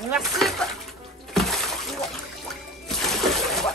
うわスーパー。うわうわ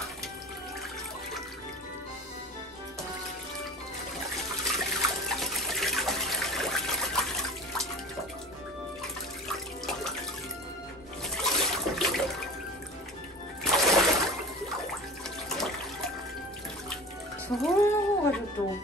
そぼろの方がちょっと大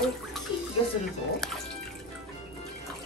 きい気がするぞ。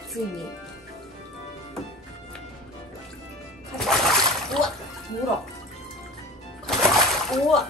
ついに。うわほら。うわ。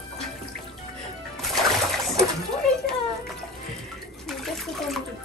すごいな。めちゃくちゃ飛んでる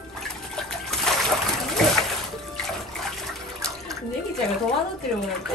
ネギちゃんが戸惑ってるもんだって。こ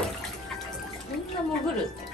んな潜る。何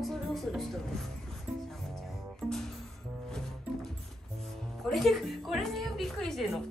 を恐る恐る。しとるこれでこれでびっくりしてんの。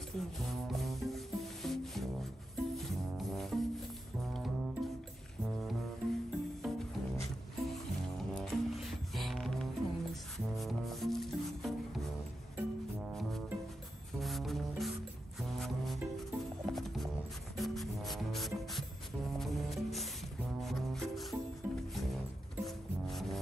gostei disso.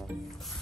Thank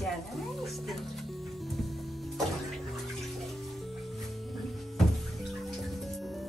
じゃあ何してんの？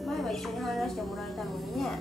前は一緒に話してもらえたのにね。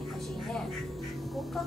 おかしいね。行こうか。